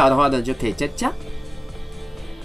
好的话呢，就可以加加。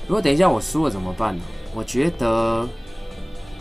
如果等一下我输了怎么办呢？我觉得，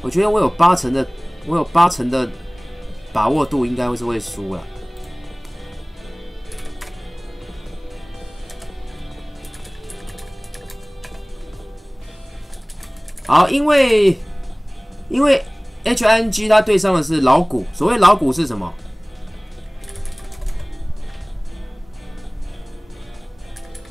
我觉得我有八成的，我有八成的把握度，应该会是会输了。好，因为因为 H N G 它对上的是老虎，所谓老虎是什么？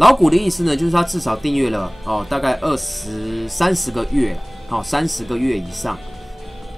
老股的意思呢，就是他至少订阅了哦，大概二十三十个月，哦，三十个月以上，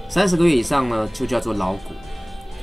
三十个月以上呢，就叫做老股，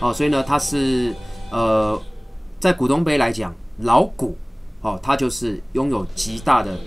哦，所以呢，它是呃，在股东杯来讲，老股哦，它就是拥有极大的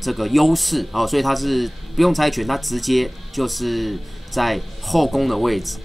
这个优势哦，所以它是不用猜拳，它直接就是在后宫的位置。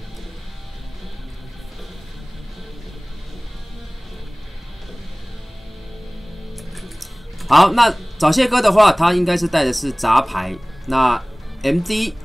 好，那早谢哥的话，他应该是带的是杂牌。那 M D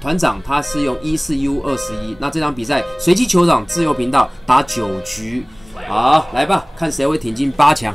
团长他是用一四 U 二十一。那这场比赛随机酋长自由频道打九局，好来吧，看谁会挺进八强。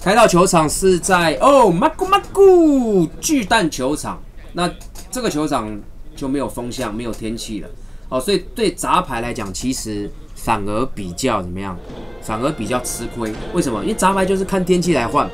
开到球场是在哦，马古马古巨蛋球场。那这个球场就没有风向，没有天气了。哦，所以对杂牌来讲，其实。反而比较怎么样？反而比较吃亏。为什么？因为杂牌就是看天气来换。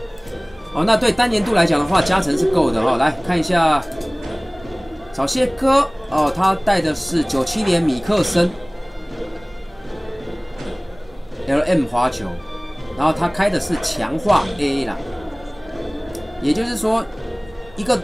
哦，那对单年度来讲的话，加成是够的哦。来看一下，早些哥哦，他带的是九七年米克森 LM 花球，然后他开的是强化 A 啦，也就是说，一个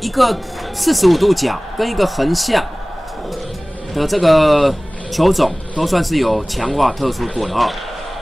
一个四十五度角跟一个横向的这个。球种都算是有强化特殊过的哦。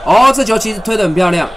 哦，这球其实推的很漂亮，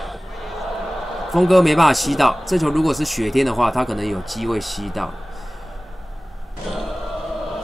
峰哥没办法吸到。这球如果是雪天的话，他可能有机会吸到。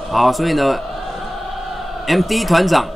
好，所以呢，M D 团长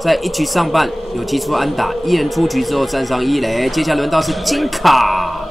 在一局上半有击出安打，一人出局之后站上一垒。接下来轮到是金卡，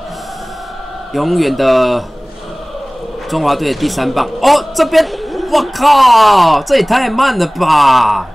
永远的中华队的第三棒。哦，这边。我靠，这也太慢了吧！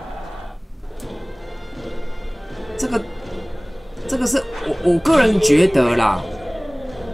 这个，这个是我我个人觉得啦，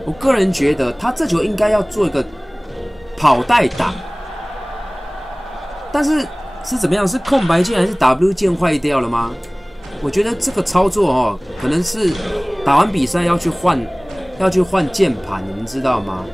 我个人觉得他这球应该要做一个跑带打，但是是怎么样？是空白键还是 W 键坏掉了吗？我觉得这个操作哦，可能是打完比赛要去换，要去换键盘，你们知道吗？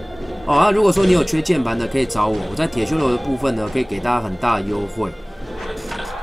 哦，那如果说你有缺键盘的，可以找我。我在铁修罗的部分呢，可以给大家很大的优惠。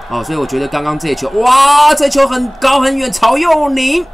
哦，所以我觉得刚刚这球，哇，这球很高很远，曹佑宁。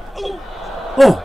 哦，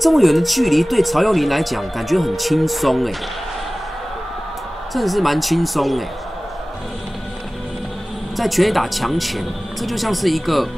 这么远的距离对曹佑宁来讲，感觉很轻松哎，真的是蛮轻松哎。在全力打墙前，这就像是一个，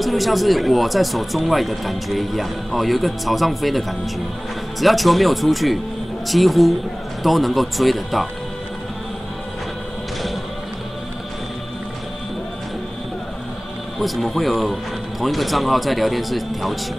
这就像是我在守中外的感觉一样。哦，有一个草上飞的感觉，只要球没有出去。几乎都能够追得到。为什么会有同一个账号在聊天室调情？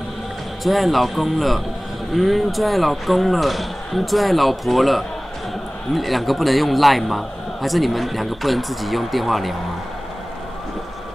最爱老公了，嗯，最爱老公了，嗯，最爱老婆了。你们两个不能用赖吗？还是你们两个不能自己用电话聊吗？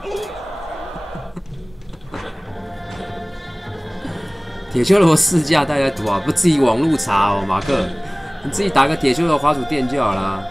铁修罗试驾大家读啊，不自己网路查哦，马克，你自己打个铁修罗滑鼠店就好啦。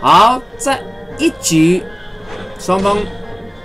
好，在一局双方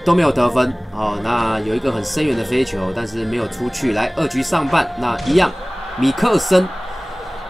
都没有得分哦，那有一个很深远的飞球，但是没有出去。来，二局上半，那一样，米克森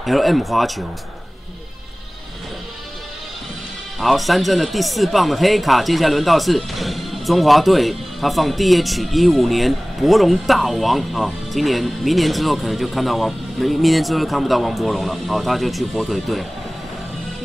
LM 花球。好，三阵的第四棒的黑卡，接下来轮到是中华队，他放 DH 一五年博龙大王啊，今年明年之后可能就看到王，明明年之后就看不到王博龙了，好，他就去火腿队，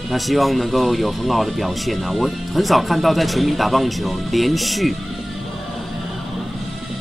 那希望能够有很好的表现啊，我很少看到在全民打棒球连续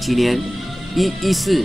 几年一一四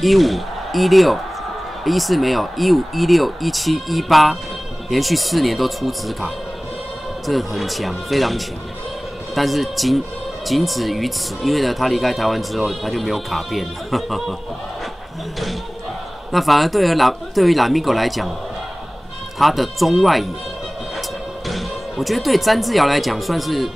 一五一六一四没有一五一六一七一八连续四年都出紫卡。这很强，非常强，但是仅仅止于此，因为呢，他离开台湾之后，他就没有卡片了。那反而对于蓝对于蓝米狗来讲，他的中外野，我觉得对詹志尧来讲算是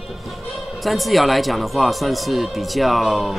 詹志尧来讲的话，算是比较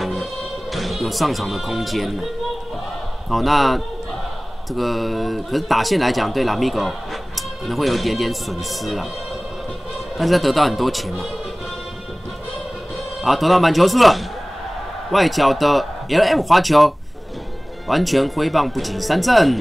有上场的空间了。好，那这个可是打线来讲，对拉米狗可能会有一点点损失啊，但是他得到很多钱嘛。好，得到满球数了，外角的 L M 滑球。完全挥棒不及三振。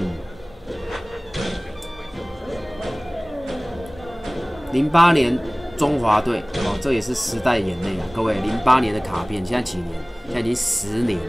零八年中华队哦，这也是时代眼泪啊！各位，零八年的卡片，现在几年？现在已经十年了。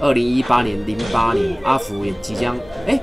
二零一八年、零八年，阿福也即将哎，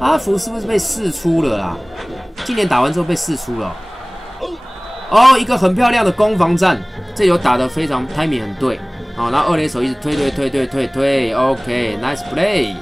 阿福是不是被试出了啦？今年打完之后被试出了。哦，一个很漂亮的攻防战，这球打得非常 timing 很对。好，然后二垒手一直推推推推推推，OK，nice play。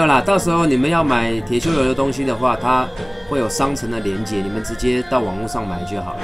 有啦，到时候你们要买铁修油的东西的话，它会有商城的链接，你们直接到网络上买就好了。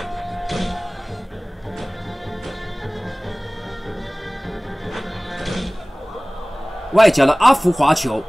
外角的阿福滑球。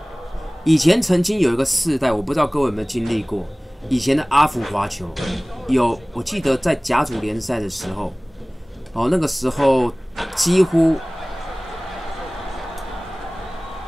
以前曾经有一个世代，我不知道各位有没有经历过。以前的阿福滑球，有我记得在甲组联赛的时候，哦，那个时候几乎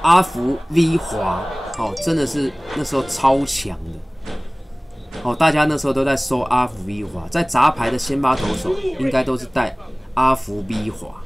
阿福 V 华，哦，真的是那时候超强的。哦，大家那时候都在说阿福 V 华，在杂牌的先发投手应该都是带阿福 V 华。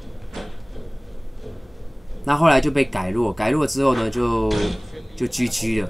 那后来就被改弱，改弱之后呢，就。就 GG 了。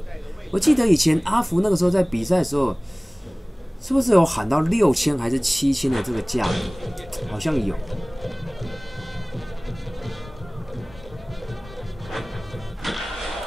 我记得以前阿福那个时候在比赛的时候，是不是有喊到六千还是七千的这个价格？好像有。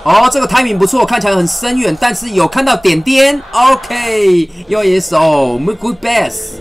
哦，这个 timing 不错，看起来很深远，但是有看到点点。OK，右野手 m a good best。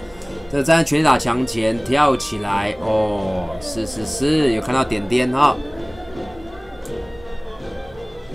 这站在全打墙前跳起来。哦，是是是，有看到点点哈。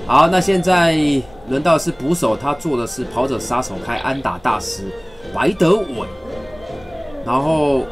好，那现在轮到是捕手，他做的是跑者杀手开安打大师白德伟。然后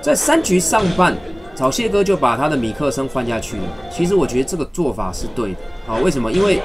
在三局上半，早谢哥就把他的米克森换下去了。其实我觉得这个做法是对的。好，为什么？因为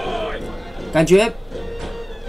感觉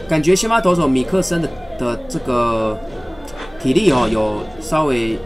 感觉先发投手米克森的的这个体力哦，有稍微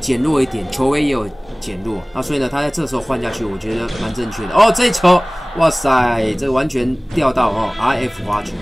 减弱一点，球威也有减弱。那所以呢，他在这时候换下去，我觉得蛮正确的。哦，这一球。哇塞，这个完全掉到哦，RF 花球。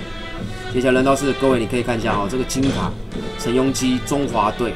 接下来轮到是各位，你可以看一下哦，这个金卡陈庸基中华队，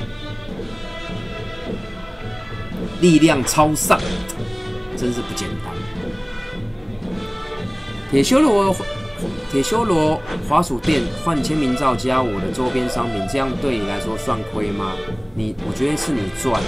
力量超上，真是不简单。铁修罗铁修罗滑鼠店换签名照加我的周边商品，这样对你来说算亏吗？你，我觉得是你赚，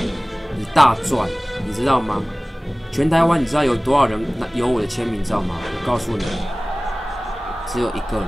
你大赚，你知道吗？全台湾，你知道有多少人有我的签名照吗？我告诉你，只有一个人，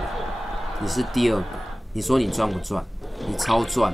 你是第二个。你说你赚不赚？你超赚，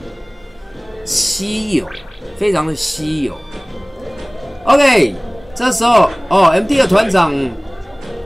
稀有，非常的稀有。OK，这时候哦，MD 的团长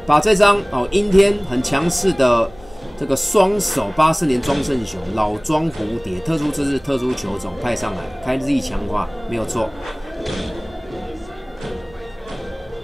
把这张哦阴天很强势的这个双手八四年庄胜雄老庄蝴蝶特殊姿势特殊球种派上来，开 Z 强化没有错。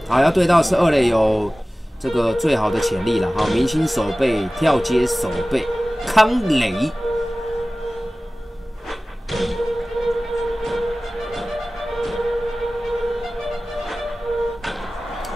好，要对到是二垒有这个最好的潜力了。哈，明星手背跳接手背康雷，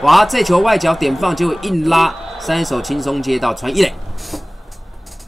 哇！这球外角点放就硬拉，三手轻松接到传一垒，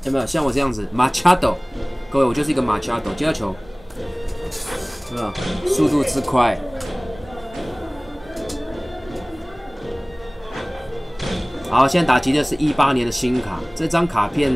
有没有像我这样子？马查多，各位，我就是一个马查多接到球，是吧？速度之快。好，现在打击的是一八年的新卡。这张卡片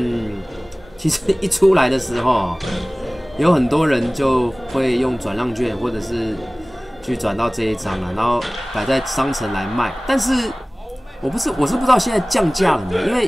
其实一出来的时候，有很多人就会用转让券或者是去转到这一张了，然后摆在商城来卖。但是我不是，我是不知道现在降价了没？因为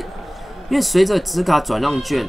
因为随着纸卡转让券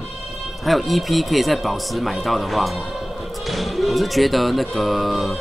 还有 EP 可以在宝石买到的话，我是觉得那个，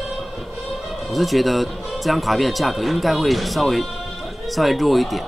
我是觉得这张卡片的价格应该会稍微稍微弱一点。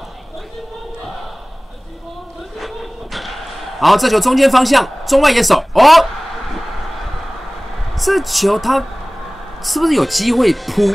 好，这球中间方向，中外野手哦，这球他是不是有机会扑？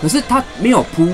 可是他没有扑。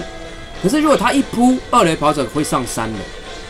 可是如果他一扑，二垒跑者会上山的，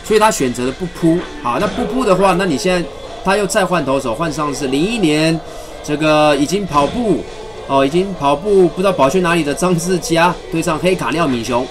所以他选择了不扑。好，那不扑的话，那你现在他又再换投手，换上是零一年这个已经跑步哦，已经跑步不知道跑去哪里的张志佳对上黑卡廖敏雄。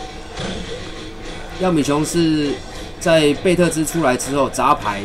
廖敏雄是在贝特兹出来之后砸牌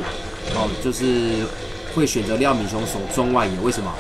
哦，就是会选择廖敏雄守中外野，为什么？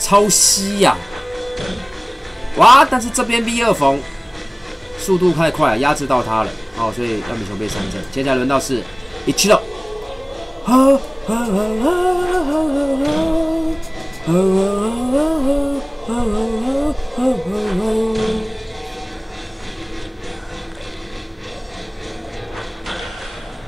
超稀呀！哇！但是这边 V 二缝速度太快了，压制到他了。哦，所以廖敏雄被三振。接下来轮到是一七六。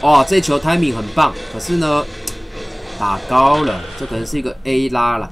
哇，这球 timing 很棒，可是呢，打高了，这可能是一个 A 拉了。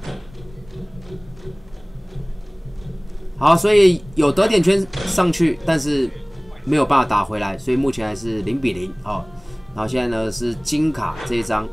好，所以有得点圈上去，但是没有办法打回来，所以目前还是零比零哦。然后现在呢是金卡这一张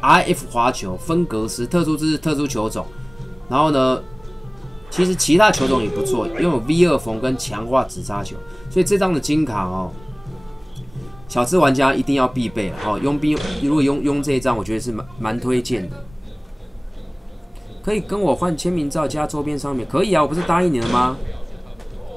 ，I F 滑球分格式特殊姿势特殊球种，然后呢，其实其他球种也不错，拥有 V 二缝跟强化直杀球，所以这张的金卡哦。小资玩家一定要必备了哦！佣兵如果用用这一张，我觉得是蛮蛮推荐的。可以跟我换签名照加周边商品，可以啊！我不是答应你了吗？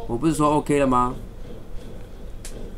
我不是说 OK 了吗？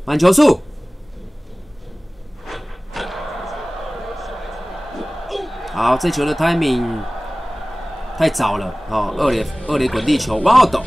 满球数。好，这球的 timing 太早了哦！二垒二垒滚地球，哇哦抖。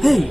嘿，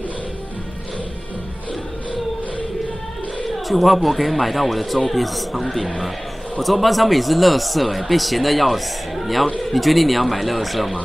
去花博可以买到我的周边商品吗？我周边商品是乐色哎，被嫌的要死。你要，你决定你要买乐色吗？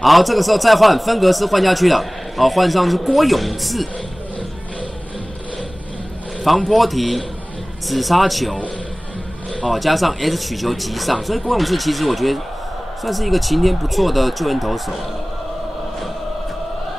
好，这个时候再换分格式换下去了。好，换上是郭永志，防波提，紫砂球，哦，加上 S 曲球急上，所以郭永志其实我觉得算是一个晴天不错的救援投手。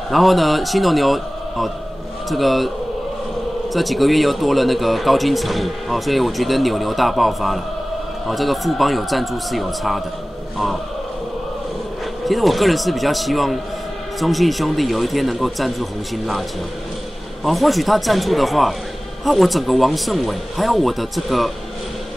然后呢，新斗牛哦，这个这几个月又多了那个高金城武哦，所以我觉得扭牛大爆发了哦。这个富邦有赞助是有差的哦。其实我个人是比较希望中信兄弟有一天能够赞助红心辣椒哦。或许他赞助的话，那我整个王胜伟还有我的这个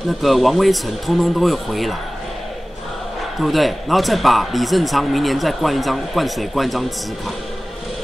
那个王威成，通通都会回来，对不对？然后再把李正昌明年再灌一张灌水灌一张纸卡。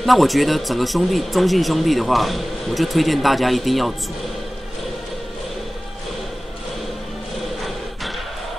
那我觉得整个兄弟中信兄弟的话，我就推荐大家一定要组。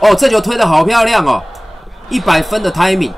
哦，这球推的好漂亮哦，一百分的 timing，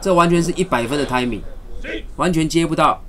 这完全是一百分的 timing，完全接不到。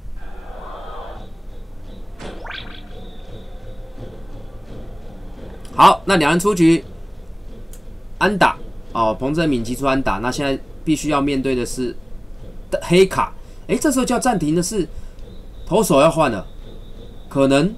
好，那两人出局，安打哦，彭正敏击出安打，那现在必须要面对的是黑卡。哎，这时候叫暂停的是投手要换了，可能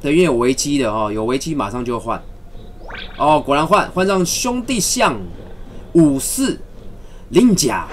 等于有危机的哦，有危机马上就换。哦，果然换换上兄弟象五四令甲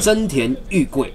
真田玉贵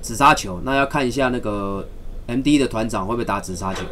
紫砂球，那要看一下那个 M D 的团长会不会打紫砂球。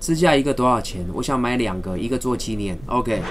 支架一个多少钱？我想买两个，一个做纪念。OK。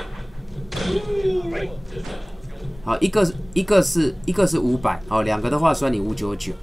好，一个是一个是一个是五百，好，两个的话算你五九九，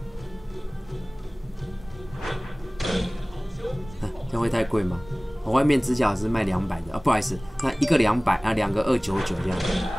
这会太贵吗？我外面指甲是卖两百的啊，不好意思，那一个两百啊，两个二九九这样。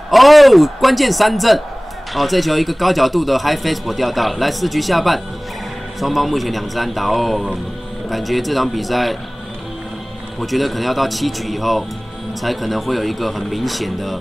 哦，关键三振，哦，这球一个高角度的 high face ball 掉到了，来四局下半，双方目前两支安打哦，感觉这场比赛，我觉得可能要到七局以后，才可能会有一个很明显的。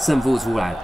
胜负出来，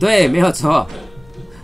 对，没有错。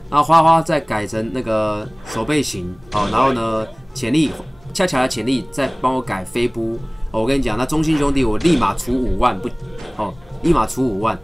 那花花再改成那个手背型哦，然后呢，潜力恰巧的潜力再帮我改飞步。我跟你讲，那中心兄弟我立马出五万不？哦，立马出五万。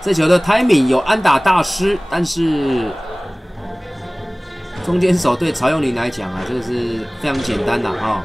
这球的 timing 有安打大师，但是。中间手对曹永林来讲啊，这个是非常简单的啊。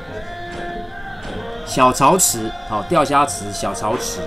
小潮池，好钓虾池，小潮池。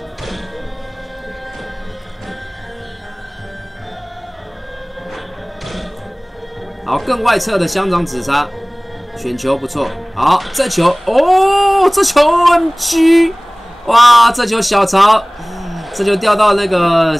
好，更外侧的香肠紫砂，选球不错。好，这球哦，这球 N G，哇，这球小曹，这就掉到那个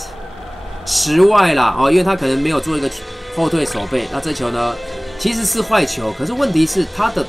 池外了哦，因为他可能没有做一个后退手背。那这球呢，其实是坏球，可是问题是他的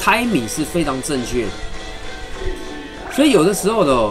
timing 是非常正确。所以有的时候的，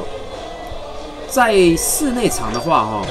在室内场的话，哈，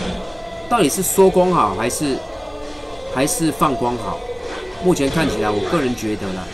到底是缩光好还是还是放光好？目前看起来，我个人觉得啦，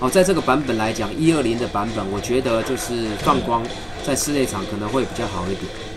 好，在这个版本来讲，一二零的版本，我觉得就是放光在室内场可能会比较好一点。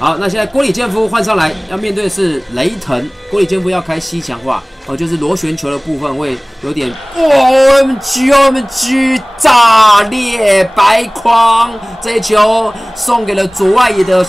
好，那现在郭里健夫换上来，要面对的是雷腾。郭里健夫要开西强化，哦，就是螺旋球的部分会有点，OMG，OMG，炸裂白框，这一球送给了左外野的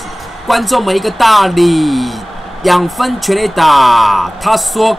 观众们一个大礼，两分全力打。他说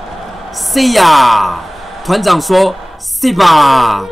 ：“See 呀。”团长说：“C 吧，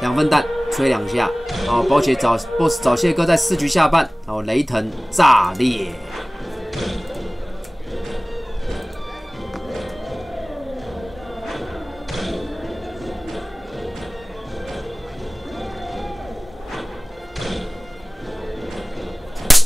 两分蛋，吹两下。哦，保且找 boss 早谢哥在四局下半，哦，雷腾炸裂。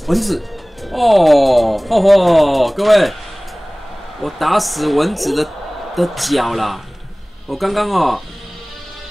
蚊子，哦，吼吼，各位，我打死蚊子的。”的脚啦！我刚刚哦，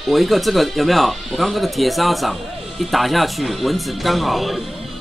我一个这个有没有？我刚刚这个铁砂掌一打下去，蚊子刚好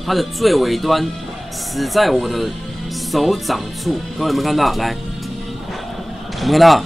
它的最尾端死在我的手掌处。各位有没有看到？来，有没有看到？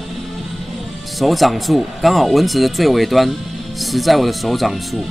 手掌处刚好蚊子的最尾端死在我的手掌处。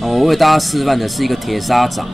哦，我为大家示范的是一个铁砂掌，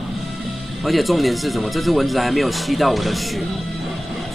而且重点是什么？这只蚊子还没有吸到我的血。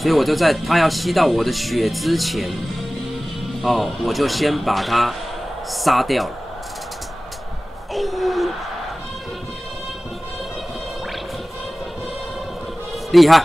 所以我就在它要吸到我的血之前，哦，我就先把他杀掉了。厉害！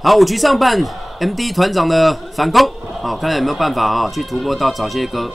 好，五局上半，MD 团长的反攻，好，看看有没有办法啊，去突破到早些哥。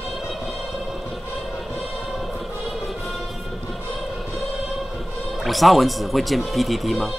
我杀蚊子会见 PTT 吗？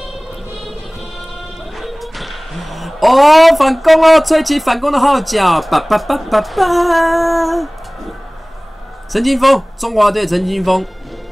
哦，反攻哦，吹起反攻的号角，叭叭叭叭叭！陈金峰，中华队陈金峰，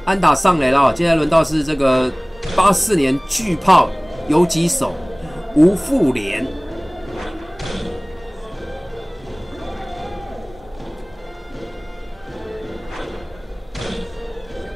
安打上来了。接下来轮到是这个八四年巨炮游击手吴富连。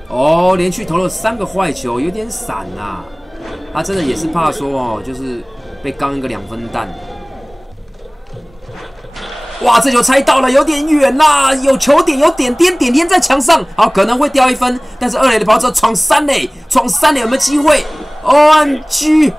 哦，连续投了三个坏球，有点散呐。他真的也是怕说哦，就是被刚一个两分弹。哇，这球猜到了，有点远啦，有球点，有点点点点在墙上，好，可能会掉一分。但是二垒的跑者闯三垒，闯三垒有没有机会？OMG！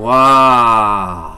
哇，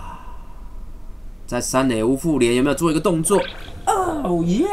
在三垒无复联有没有做一个动作？哦耶！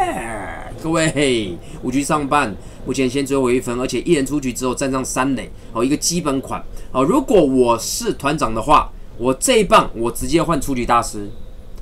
各位，五局上半，目前先追回一分，而且一人出局之后站上三垒，好一个基本款。好，如果我是团长的话，我这一棒我直接换出局大师。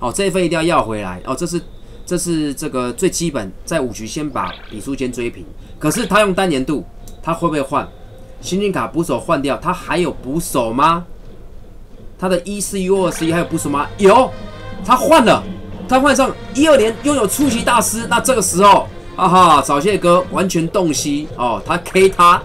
哦，这一分一定要要回来。哦，这是这是这个最基本，在五局先把比数先追平。可是他用单年度，他会不会换？新金卡捕手换掉，他还有捕手吗？他的一四 U 二十一还有捕手吗？有，他换了。他换上一二年拥有初级大师，那这个时候，哈哈，早谢哥完全洞悉哦，他 K 他，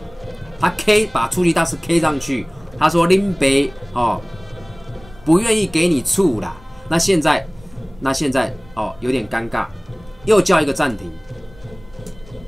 他 K 把初级大师 K 上去，他说林北哦，不愿意给你处啦，那现在，那现在哦有点尴尬，又叫一个暂停，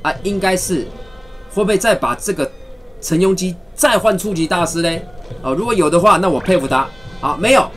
啊，应该是会不会再把这个陈庸基再换初级大师嘞？哦，如果有的话，那我佩服他，好，没有，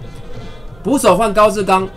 捕手换高志刚。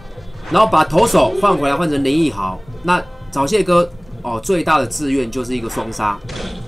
然后把投手换回来，换成林奕豪。那早谢哥哦，最大的志愿就是一个双杀。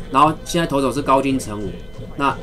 然后现在投手是高金城武。那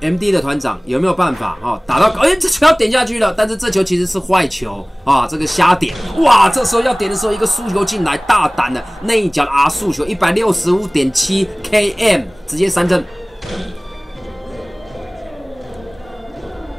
M D 的团长有没有办法哦？打到哎，这球要点下去了，但是这球其实是坏球啊，这个瞎点。哇，这时候要点的时候，一个速球进来，大胆的那一脚的 R 速球，一百六十五点七 km，直接三振。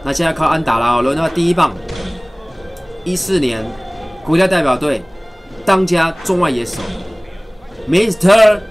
那现在靠安达拉，轮到第一棒，一四年国家代表队当家中外野手，Mr.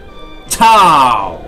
Tao。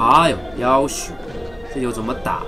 哎呦，要许这球怎么打？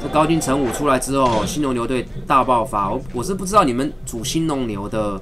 这高金城武出来之后，新农牛队大爆发。我我是不知道你们主新农牛的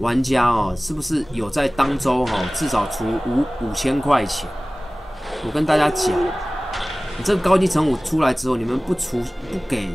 玩家哦，是不是有在当周哈至少出五五千块钱？我跟大家讲。你这个高级成武出来之后，你们不出不给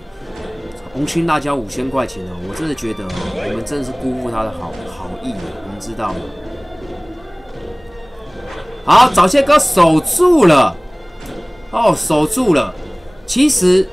红星辣椒五千块钱哦，我真的觉得哦，你们真的是辜负他的好好意，你们知道吗？好，早些哥守住了，哦，守住了。其实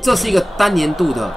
这是一个单年度的，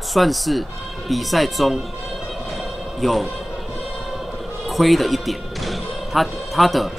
算是比赛中有亏的一点，他他的。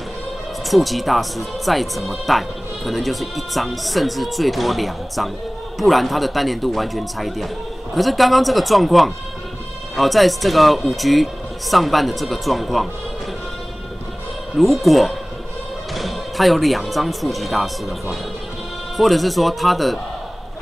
触及大师再怎么带，可能就是一张，甚至最多两张，不然他的单年度完全拆掉。可是刚刚这个状况，哦，在这个五局上半的这个状况，如果他有两张触及大师的话，或者是说他的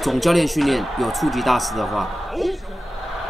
总教练训练有触及大师的话，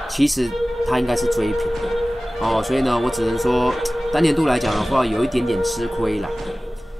其实他应该是追平的哦。所以呢，我只能说单年度来讲的话，有一点点吃亏了。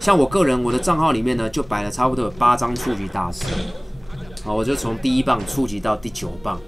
像我个人，我的账号里面呢，就摆了差不多有八张触及大师，好，我就从第一棒触及到第九棒，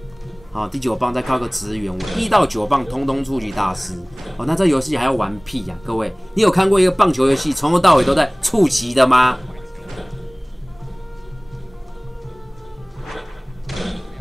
好，第九棒再靠个职员，我一到九棒通通触及大师，哦，那这游戏还要玩屁呀？各位，你有看过一个棒球游戏从头到尾都在触及的吗？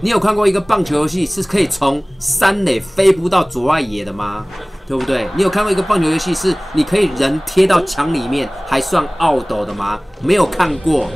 你有看过一个棒球游戏是可以从三垒飞不到左外野的吗？对不对？你有看过一个棒球游戏是你可以人贴到墙里面还算奥斗的吗？没有看过，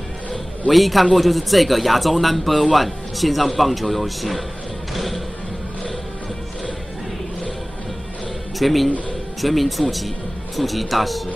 唯一看过就是这个亚洲 Number One 线上棒球游戏，全民全民触及触及大师。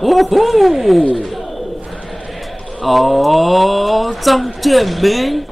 哦吼！哦，张建明，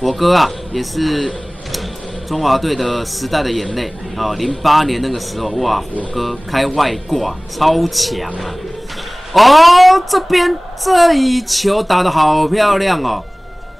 火哥啊，也是中华队的时代的眼泪啊！零八年那个时候，哇，火哥开外挂，超强啊！哦，这边这一球打得好漂亮哦！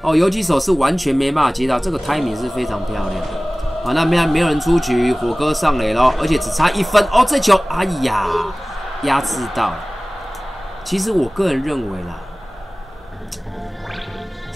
哦，游击手是完全没办法接到，这个 timing 是非常漂亮。好，那边没有人出局，火哥上垒了，而且只差一分哦。这球，哎呀，压制到。其实我个人认为啦，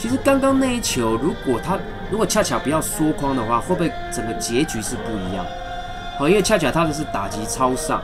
其实刚刚那一球，如果他如果恰巧不要缩框的话，会不会整个结局是不一样？好，因为恰巧他的是打击超上，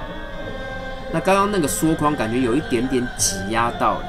那刚刚那个缩框感觉有一点点挤压到了。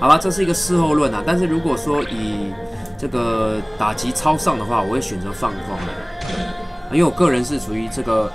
好吧，这是一个事后论啊。但是如果说以这个打击超上的话，我会选择放框的，因为我个人是属于这个，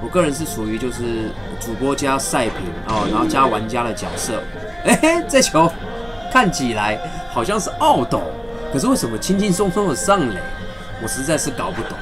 我个人是属于就是主播加赛评哦，然后加玩家的角色。哎，这球看起来好像是奥斗，可是为什么轻轻松松的上垒？我实在是搞不懂。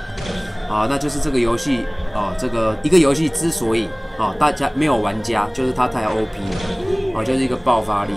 啊，那就是这个游戏哦，这个一个游戏之所以啊大家没有玩家，就是它太 OP 了，哦，就是一个爆发力，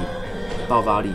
爆发力。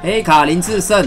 黑卡林志胜，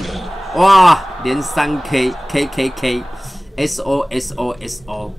哇，连三 K K K K S O S O S O。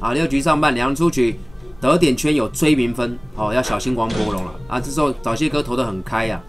啊，六局上半，两人出局，得点圈有追平分，哦，要小心王博龙了啊！这时候早些哥投的很开呀，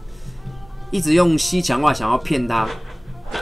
一直用西强话想要骗他。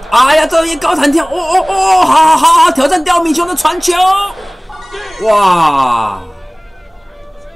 哎呀，这一高弹跳，哦哦哦，好好好，挑战刁米雄的传球，哇！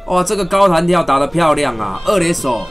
哇，这个高弹跳打得漂亮啊！二垒手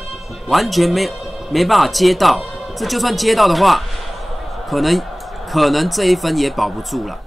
完全没没办法接到，这就算接到的话，可能可能这一分也保不住了。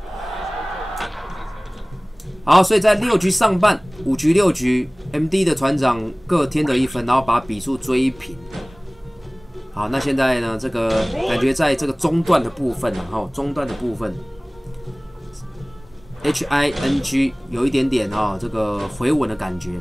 好，所以在六局上半，五局六局，MD 的船长各添得一分，然后把比数追平。好，那现在呢，这个感觉在这个中段的部分，然后中段的部分。H I N G 有一点点哦，这个回稳的感觉。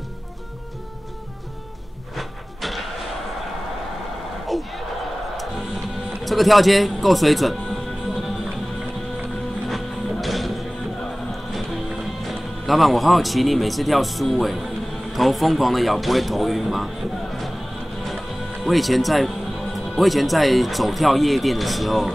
这个跳接够水准。老板，我好奇你每次跳苏尾，头疯狂的咬不会头晕吗？我以前在，我以前在走跳夜店的时候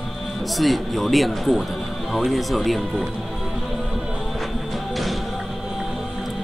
是有练过的，我以前是有练过的。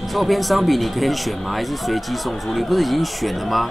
周边商品你可以选吗？还是随机送出？你不是已经选了吗？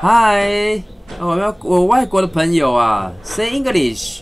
嗨，我要我外国的朋友啊，Say English。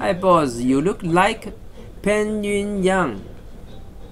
Hi boss, you look like Pen Yun Yang.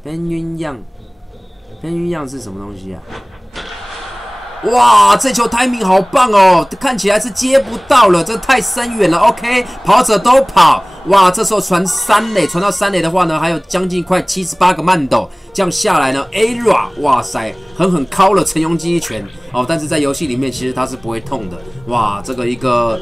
Pen Yun Yang. Pen Yun Yang 是什么东西啊？哇，这球 timing 好棒哦！看起来是接不到了，这太深远了。OK，跑者都跑。哇，这时候传三垒，传到三垒的话呢，还有将近快七十八个慢斗，这样下来呢，Ara，哇塞，狠狠敲了陈庸基一拳哦。但是在游戏里面，其实他是不会痛的。哇，这个一个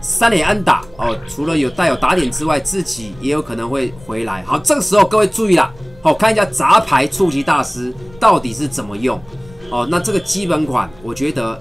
三垒安打哦，除了有带有打点之外，自己也有可能会回来。好，这个时候各位注意了，好，看一下杂牌触及大师到底是怎么用。哦，那这个基本款，我觉得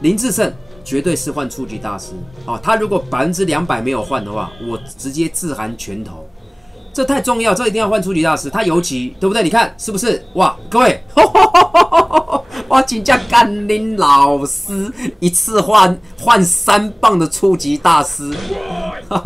林志胜绝对是换初级大师哦。他如果百分之两百没有换的话，我直接自含拳头。这太重要，这一定要换初级大师。他尤其对不对？你看是不是？哇，各位，哇，请假干林老师一次换换三棒的初级大师，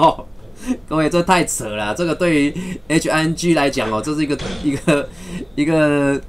各位这太扯了。这个对于 H N G 来讲哦，这是一个一个一个。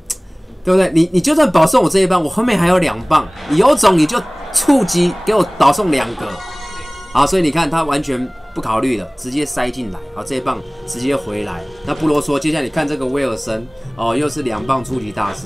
对不对？你你就算保送我这一棒，我后面还有两棒，你有种你就触及给我倒送两个，好，所以你看他完全不考虑了，直接塞进来，好，这一棒直接回来，那不啰嗦。接下来你看这个威尔森，哦，又是两棒初级大师，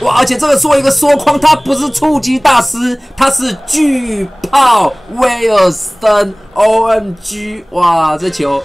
哇，而且这个做一个缩框，他不是初级大师，他是巨炮威尔森，O M G，哇，这球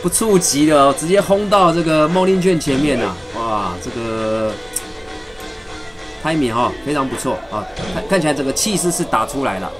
不触及的，直接轰到这个梦令券前面呐，哇，这个。拍米哈非常不错啊，看看起来整个气势是打出来了。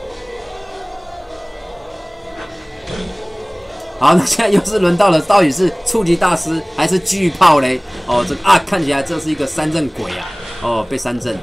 好，那现在又是轮到了，到底是初级大师还是巨炮嘞？哦，这个啊，看起来这是一个三阵鬼啊！哦，被三阵。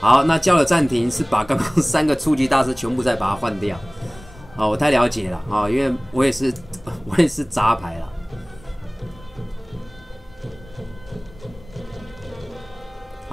好，那叫了暂停，是把刚刚 三个初级大师全部再把它换掉。哦，我太了解了啊，因为我也是 我也是杂牌了。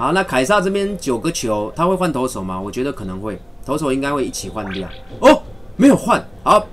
好，那凯撒这边九个球，他会换投手吗？我觉得可能会，投手应该会一起换掉。哦，没有换。好，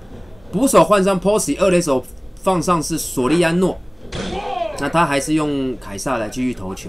捕手换上 Posey，二垒手放上是索利安诺。那他还是用凯撒来继续投球。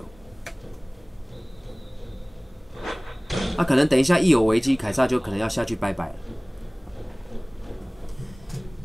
那可能等一下一有危机，凯撒就可能要下去拜拜了。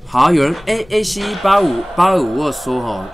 好，有人 A A C 八五八二五二说哈。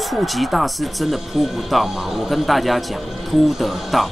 触及大师真的扑不到吗？我跟大家讲，扑得到，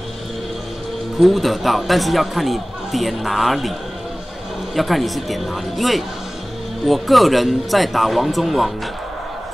扑得到，但是要看你点哪里，要看你是点哪里。因为我个人在打王中王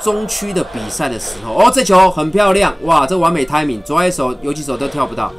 中区的比赛的时候，哦，这球很漂亮，哇，这完美 timing，左一手、右击手都跳不到。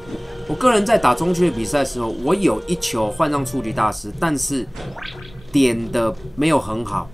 我个人在打中区的比赛的时候，我有一球换上触及大师，但是点的没有很好，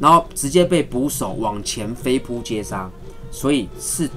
然后直接被捕手往前飞扑接杀。所以是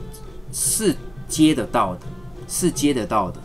是接得到的，是接得到的。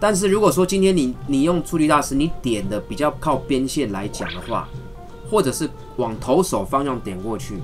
但是如果说今天你你用处理大师，你点的比较靠边线来讲的话，或者是往投手方向点过去，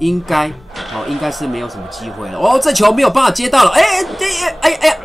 应该哦应该是没有什么机会了。哦，这球没有办法接到了。哎哎哎哎哎呀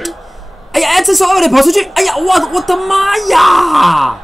哎呀哎，这时候二垒跑出去，哎呀我我的妈呀！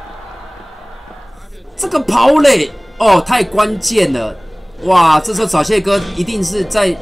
这个跑垒哦太关键了。哇，这时候早谢哥一定是在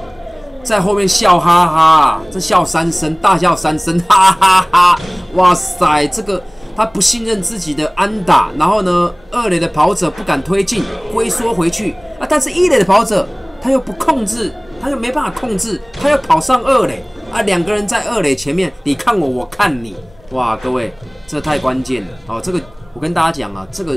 在后面笑哈哈，这笑三声，大笑三声，哈哈哈！哇塞，这个他不信任自己的安打，然后呢，二垒的跑者不敢推进，龟缩回去啊，但是一垒的跑者他又不控制，他又没办法控制，他又跑上二垒啊，两个人在二垒前面，你看我，我看你，哇，各位，这太关键了哦，这个我跟大家讲啊，这个。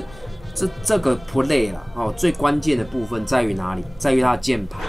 这这个 play 了哦，最关键的部分在于哪里？在于它的键盘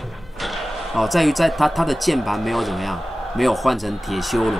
哦，在于在它它的键盘没有怎么样，没有换成铁修了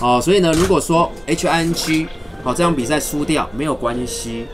哦，所以呢，如果说 H I N G 哦这场比赛输掉没有关系，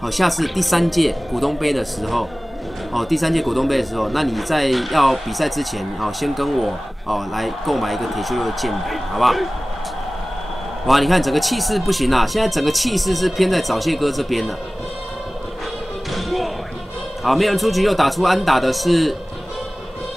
好，下次第三届股东杯的时候哦，第三届股东杯的时候，那你在要比赛之前哦，先跟我哦来购买一个铁修的键盘，好不好？哇，你看整个气势不行啊！现在整个气势是偏在早谢哥这边的。好，没人出局，又打出安打的是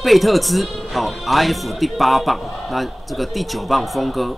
贝特兹。好，R F 第八棒，那这个第九棒峰哥。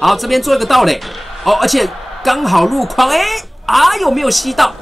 好，这边做一个倒垒。哦，而且刚好路况，哎啊，有没有吸到？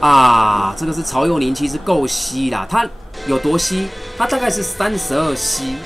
啊，这个是曹佑宁，其实够吸啦。他有多吸？他大概是三十二吸。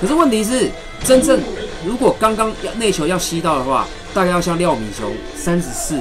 可是问题是，真正如果刚刚要内球要吸到的话，大概要像廖米雄三十四、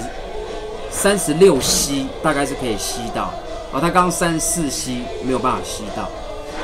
三十六吸，大概是可以吸到。哦，他刚三十四吸没有办法吸到，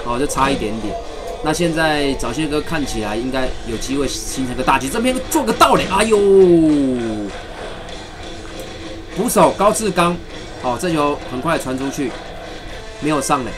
哦，就差一点点。那现在早些哥看起来应该有机会形成个大局，这边做个倒垒，哎呦！捕手高志刚，哦，这球很快传出去，没有上垒，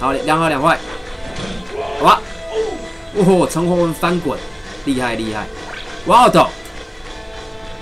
好，两好两坏，好吧。哦，陈宏文翻滚，厉害厉害，哇哦！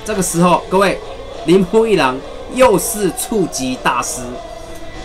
这个时候，各位，铃木一郎又是触及大师，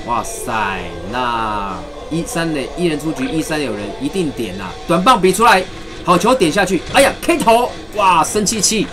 哇塞，那一三垒一人出局，一三有人一定点呐，短棒比出来，好球点下去，哎呀，K 头，哇，生气气，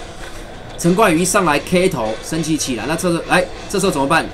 陈冠宇一上来 K 头，生气气了，那这时候，哎，这时候怎么办？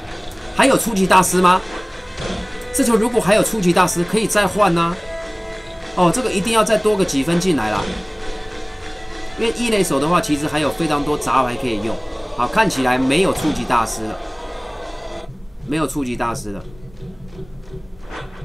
还有初级大师吗？这球如果还有初级大师，可以再换呢。哦，这个一定要再多个几分进来啦。因为一垒手的话，其实还有非常多杂牌可以用。好，看起来没有初级大师了，没有初级大师了。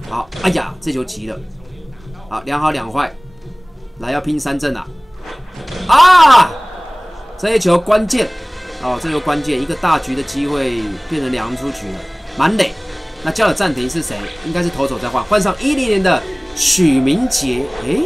好，哎呀，这球急了。好，两好两坏，来要拼三阵了。啊，这一球关键。哦，这球关键，一个大局的机会变成两出局了，满垒。那叫了暂停是谁？应该是投手在换，换上一零年的。许明杰，哎，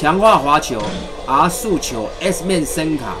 强化滑球，R 速球，S 面声卡。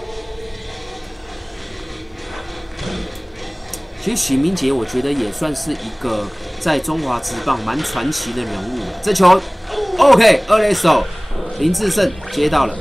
其实许明杰，我觉得也算是一个在中华职棒蛮传奇的人物。这球，OK，二垒手林志胜接到了。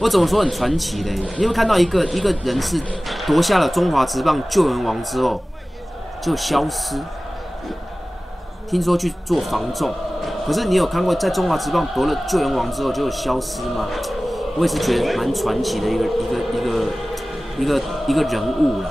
我怎么说很传奇的？你会看到一个一个人是夺下了中华职棒救援王之后。就消失。听说去做防重，可是你有看过在中华职棒夺了救援王之后就消失吗？我也是觉得蛮传奇的一个一个一个一个一个人物了。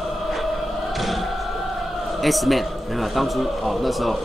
S man 没有，当初哦那时候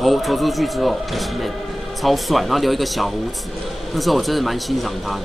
投投出去之后，S man 超帅，然后留一个小胡子，那时候我真的蛮欣赏他的。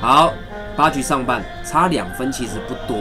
好，八局上半差两分其实不多。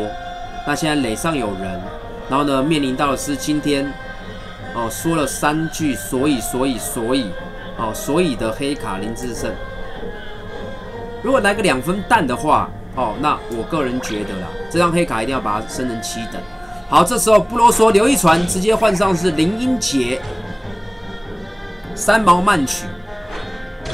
那现在垒上有人，然后呢面临到的是今天哦说了三句所以所以所以哦所以的黑卡林志胜。如果来个两分蛋的话哦，那我个人觉得啦，这张黑卡一定要把它升成七等。好，这时候不啰嗦，刘一传直接换上是林英杰，三毛慢曲。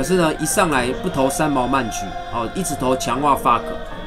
可是呢，一上来不投三毛慢曲，哦，一直投强化 fuck，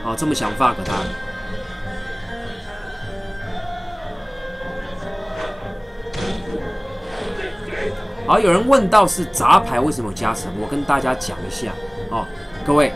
哦，这么想 fuck 他。好，有人问到是杂牌为什么加成，我跟大家讲一下哦，各位，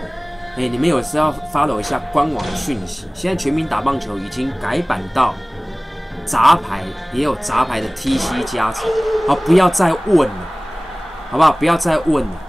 哎，你们有时要 follow 一下官网的讯息，现在全民打棒球已经改版到杂牌也有杂牌的 TC 加成，好，不要再问了，好不好？不要再问了。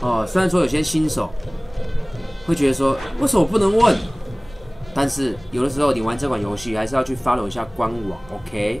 哦，虽然说有些新手会觉得说为什么不能问，但是有的时候你玩这款游戏还是要去 follow 一下官网，OK？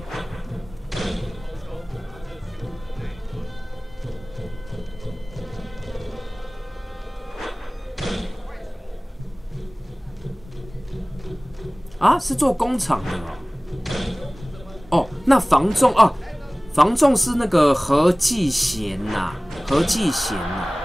啊，是做工厂的哦。哦，那防重啊，防重是那个何继贤呐，何继贤呐。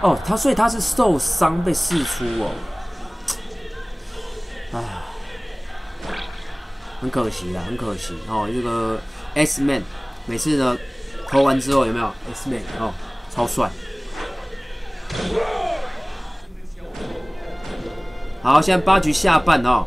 哦，他所以他是受伤被释出哦，唉，很可惜啊，很可惜哦。这个 S man 每次呢投完之后有没有 S man 哦，超帅。好，现在八局下半哦，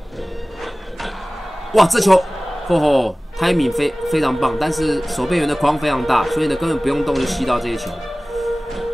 哇，这球，嚯嚯，timing 非非常棒，但是守备员的框非常大，所以呢根本不用动就吸到这些球。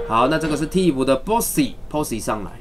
好，那这个是替补的 bossy bossy 上来。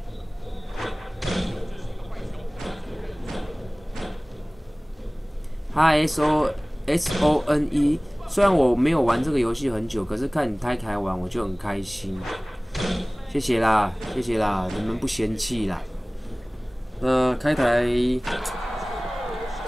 Hi，S O S O N E。虽然我没有玩这个游戏很久，可是看你开台玩我就很开心。谢谢啦，谢谢啦，你们不嫌弃啦。那开台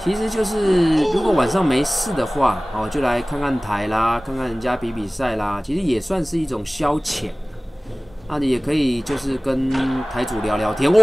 其实就是如果晚上没事的话，哦，就来看看台啦，看看人家比比赛啦，其实也算是一种消遣。那你也可以就是跟台主聊聊天。哦，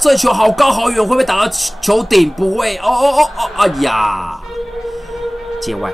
这球好高好远，会不会打到球顶？不会。哦哦哦哦，哎呀，界外。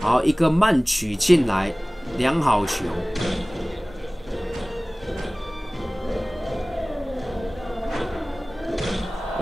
好，一个慢曲进来，良好球。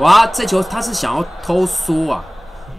哇，这球他是想要偷缩啊？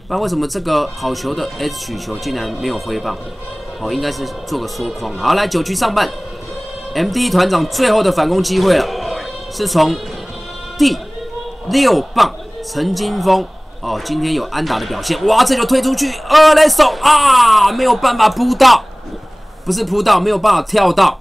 不然为什么这个好球的 S 曲球竟然没有挥棒？哦，应该是做个缩框。好，来九局上半，MD 团长最后的反攻机会了，是从第六棒陈金峰。哦，今天有安打的表现，哇！这球推出去，二垒手啊，没有办法扑到，不是扑到，没有办法跳到，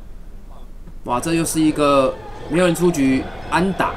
哇！这又是一个没有人出局安打，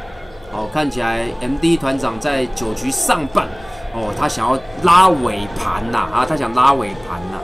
哦，看起来 MD 团长在九局上半，哦，他想要拉尾盘呐，啊，他想拉尾盘呐，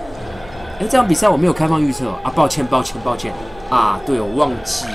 哎，这场比赛我没有开放预测啊，抱歉，抱歉，抱歉，啊，对我忘记。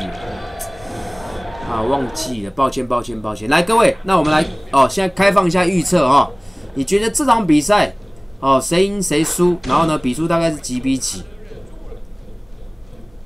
啊，忘记了，抱歉，抱歉，抱歉。来，各位，那我们来哦，现在开放一下预测哦。你觉得这场比赛哦，谁赢谁输？然后呢，比数大概是几比几？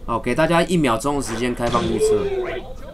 哦，给大家一秒钟的时间开放预测。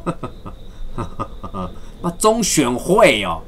哈哈哈那中选会哦，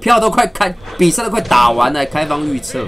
票都快开，比赛都快打完了，开放预测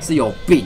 是有病！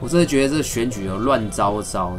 我真的觉得这选举有乱糟糟。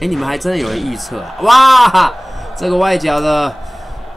哎，你们还真的有人预测啊！哇，这个外角的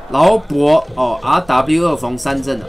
劳勃哦，R W 二逢三阵了。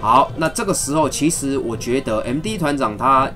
好，那这个时候其实我觉得 M D 团长他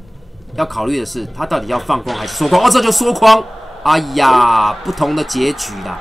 要考虑的是，他到底要放光还是缩框？哦，这就缩框！哎呀，不同的结局啦。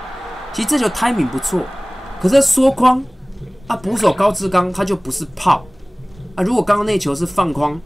其实这球 timing 不错，可是缩框。啊，捕手高志刚他就不是炮啊！如果刚刚那球是放框，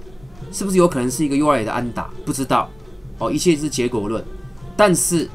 是不是有可能是一个 UI 的安打？不知道哦，一切是结果论。但是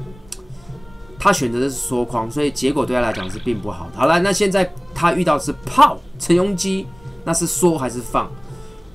他选择的是缩框，所以结果对他来讲是并不好。好了，那现在他遇到是炮陈庸基，那是缩还是放？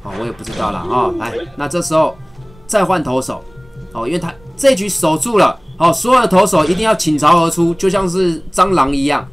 哦，我也不知道了啊。来，那这时候再换投手哦，因为他这局守住了哦，所有的投手一定要倾巢而出，就像是蟑螂一样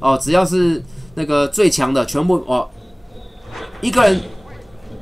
哦，只要是。那个最强的全部哦，一个人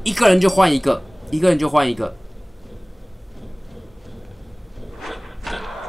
一个人就换一个，一个人就换一个。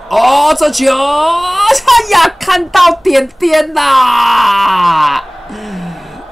哦，这球，哎呀，看到点点啦！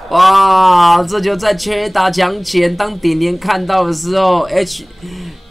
哇，这就在缺打墙前，当点点看到的时候，H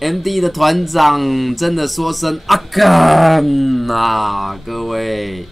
M D 的团长真的说声阿干呐，各位。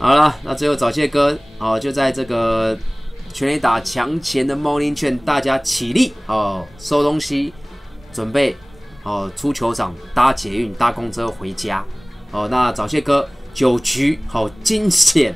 好了，那最后早谢哥哦，就在这个全力打墙前的 morning 劝大家起立哦，收东西，准备哦出球场搭捷运搭公车回家哦。那早谢哥九局好惊险，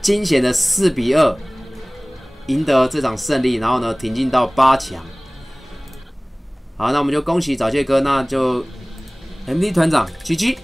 惊险的四比二赢得这场胜利，然后呢挺进到八强。好，那我们就恭喜早谢哥，那就 MD 团长 GG。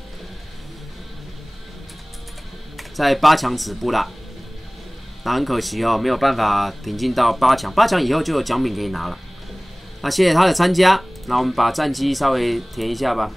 在八强止步啦，那很可惜哦，没有办法挺进到八强。八强以后就有奖品可以拿了。那谢谢他的参加，那我们把战绩稍微填一下吧。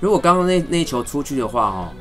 如果刚刚那那球出去的话，哦，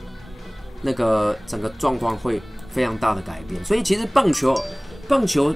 那个整个状况会非常大的改变。所以其实棒球，棒球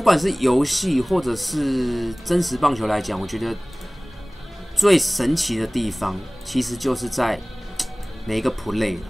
不管是游戏或者是真实棒球来讲，我觉得。最神奇的地方，其实就是在每一个 play 了，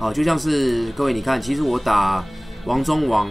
哦，就像是各位你看，其实我打王中王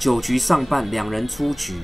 九局上半两人出局，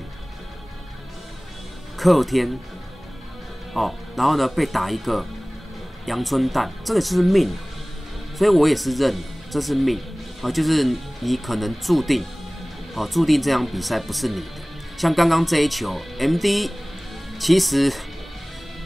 克天，哦，然后呢被打一个阳春蛋，这个就是命，所以我也是认，这是命，啊，就是你可能注定，哦，注定这场比赛不是你的，像刚刚这一球，MD 其实。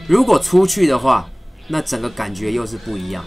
如果出去的话，那整个感觉又是不一样，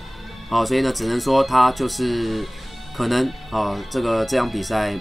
哦，所以呢，只能说他就是可能哦，这个这场比赛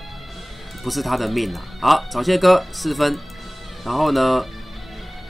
不是他的命啊。好，早谢哥四分，然后呢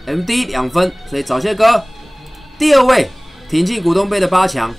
，MD 两分，所以早谢哥第二位挺进股东杯的八强。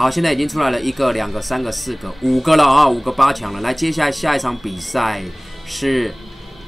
好，现在已经出来了一个、两个、三个、四个、五个了啊，五个八强了。来，接下来下一场比赛是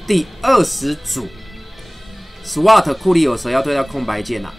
第二十组，SWAT 库里有蛇要对到空白键呐。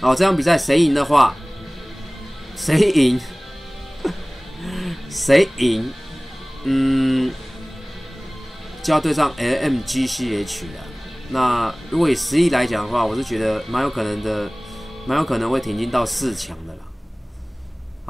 好，这场比赛谁赢的话，谁赢？谁赢？嗯，就要对上 LMGCH 了。那如果以实力来讲的话，我是觉得蛮有可能的，蛮有可能会挺进到四强的啦。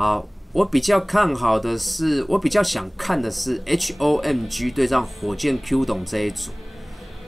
好，我比较看好的是，我比较想看的是 HOMG 对上火箭 Q 董这一组。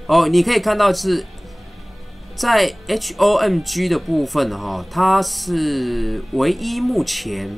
哦，你可以看到是在 HOMG 的部分哈，它是唯一目前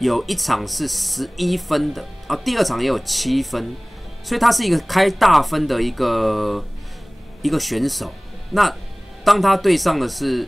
有一场是十一分的啊，第二场也有七分，所以它是一个开大分的一个一个选手。那当他对上的是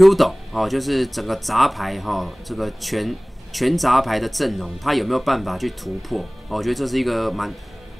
Q 斗哦，就是整个杂牌哈，这个全全杂牌的阵容，他有没有办法去突破？哦，我觉得这是一个蛮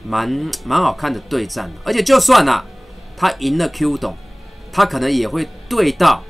蛮蛮好看的对战而且就算啊，他赢了 Q 董，他可能也会对到，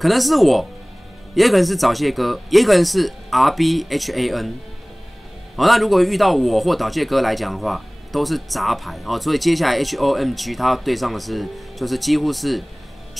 可能是我，也可能是早谢哥，也可能是 RBHAN。好，那如果遇到我或早谢哥来讲的话，都是杂牌哦，所以接下来 HOMG 他对上的是，就是几乎是。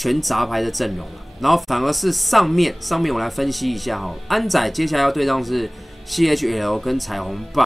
全杂牌的阵容了，然后反而是上面上面我来分析一下哈，安仔接下来要对上是 CHL 跟彩虹棒，